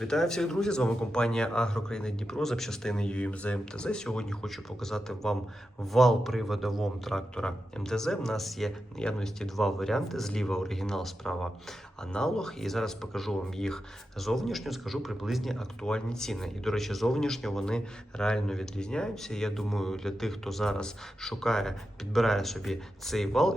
Вітаю всіх, друзі! З вами компанія Агрокраїна Дніпро запчастини UMZ МТЗ. Сьогодні хочу показати вам вал приводовом трактора МТЗ. У нас є наявності два варіанти: зліва оригінал, справа аналог. І зараз покажу вам їх зовнішньо, скажу приблизні актуальні ціни. І, до речі, зовнішньо вони реально відрізняються. Я думаю, для тих, хто зараз шукає, підбирає собі цей вал,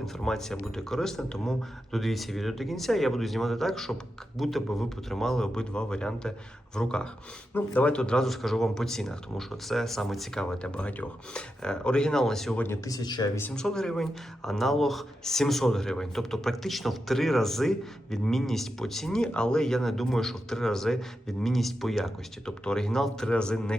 інформація буде корисна, тому додивіться відео до кінця. Я буду знімати так, щоб будто би ви потримали обидва варіанти в руках. Ну, давайте одразу скажу вам по цінах, тому що це саме цікаве для багатьох. Е, оригінал на сьогодні 1800 гривень, аналог 700 гривень. Тобто практично в три рази відмінність по ціні, але я не думаю, що в три рази відмінність по якості. Тобто оригінал в три рази не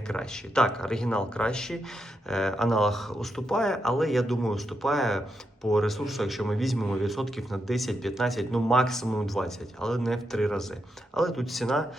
кращий. Так, оригінал кращий, е, аналог уступає, але я думаю, уступає по ресурсу, якщо ми візьмемо відсотків на 10-15, ну максимум 20, але не в три рази. Але тут ціна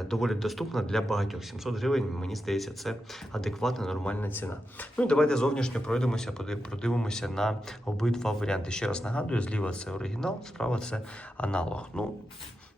е, доволі доступна для багатьох. 700 гривень, мені здається, це адекватна, нормальна ціна. Ну і давайте зовнішньо пройдемося, продивимося на обидва варіанти. Ще раз нагадую: зліва це оригінал, справа це аналог. Ну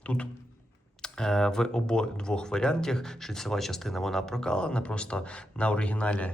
тут. е, В обидвох варіантах шліцева частина вона прокалана, просто на оригіналі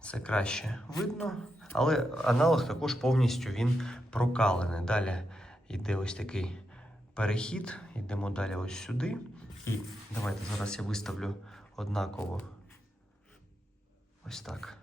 це краще видно. Але аналог також повністю він прокалений. Далі йде ось такий перехід. Йдемо далі ось сюди. І давайте зараз я виставлю однаково ось так.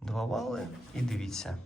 Два вали. І дивіться.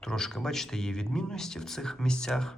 Трошки, бачите, є відмінності в цих місцях.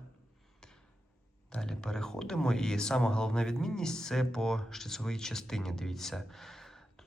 Далі переходимо. І сама головна відмінність це по шліцевій частині. Дивіться.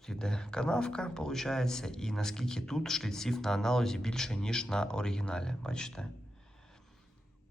Йде канавка, виходить, і наскільки тут шліців на аналозі більше, ніж на оригіналі. Бачите?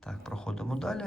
Так, проходимо далі.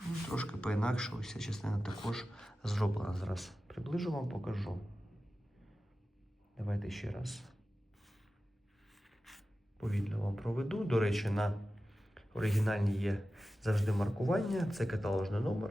Ну, Трошки по-інакше ось ця частина також зроблена. Зараз приближу вам, покажу. Давайте ще раз. Повільно вам проведу. До речі, на оригінальній є завжди маркування. Це каталожний номер.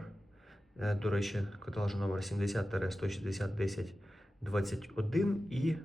Е, До речі, каталожний номер 70-160-10-21 і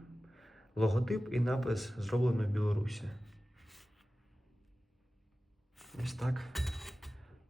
логотип і напис зроблено в Білорусі. Ось так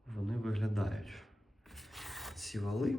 вони виглядають. Ці вали.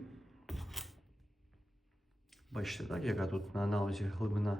Бачите, так, яка тут на аналізі глибина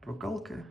прокалки.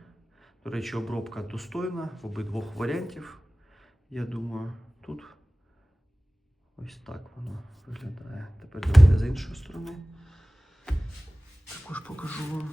До речі, обробка достойна в обидвох варіантів. Я думаю, ось так воно виглядає. Тепер давайте з іншої сторони. Також покажу вам.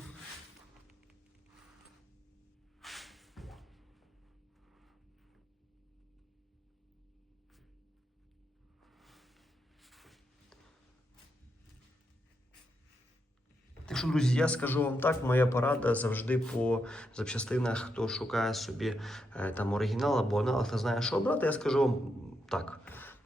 Так що, друзі, я скажу вам так, моя порада завжди по запчастинах, хто шукає собі е, там оригінал або аналог, та знає, що обрати, я скажу вам так.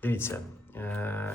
Дивіться,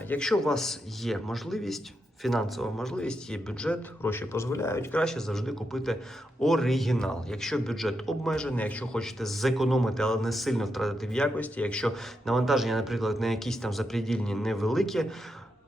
якщо у вас є можливість, фінансова можливість, є бюджет, гроші дозволяють, краще завжди купити оригінал. Якщо бюджет обмежений, якщо хочете зекономити, але не сильно втратити в якості, якщо навантаження, наприклад, на якісь там запредільні невеликі,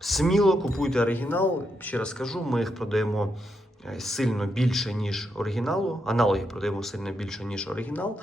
Сміло купуйте оригінал. Ще раз скажу, ми їх продаємо е, сильно більше, ніж оригіналу. Аналоги продаємо сильно більше, ніж оригінал.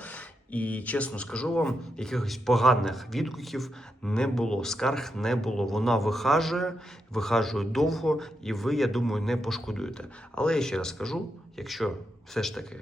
І чесно скажу вам, якихось поганих відгуків не було. Скарг не було. Вона вихажує, вихажує довго, і ви, я думаю, не пошкодуєте. Але я ще раз скажу, якщо все ж таки.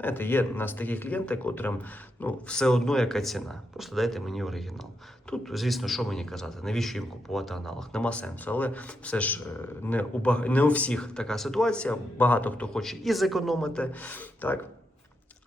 Знаєте, є у нас такі клієнти, котрим ну, все одно яка ціна. Просто дайте мені оригінал. Тут, звісно, що мені казати, навіщо їм купувати аналог? Нема сенсу. Але все ж е, не у, не у всіх така ситуація. Багато хто хоче і зекономити. Так?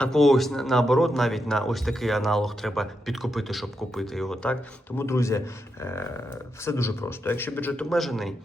А когось наоборот, навіть на ось такий аналог треба підкупити, щоб купити його. Так? Тому, друзі, е, все дуже просто. Якщо бюджет обмежений,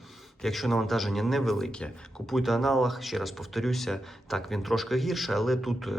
якщо навантаження невелике, купуйте аналог, ще раз повторюся, так, він трошки гірше, але тут е,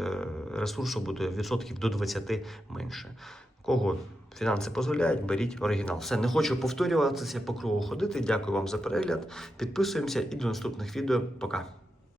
ресурсу буде відсотків до 20 менше. Кого фінанси дозволяють, беріть оригінал. Все, не хочу повторюватися по кругу ходити. Дякую вам за перегляд. Підписуємося і до наступних відео. Пока.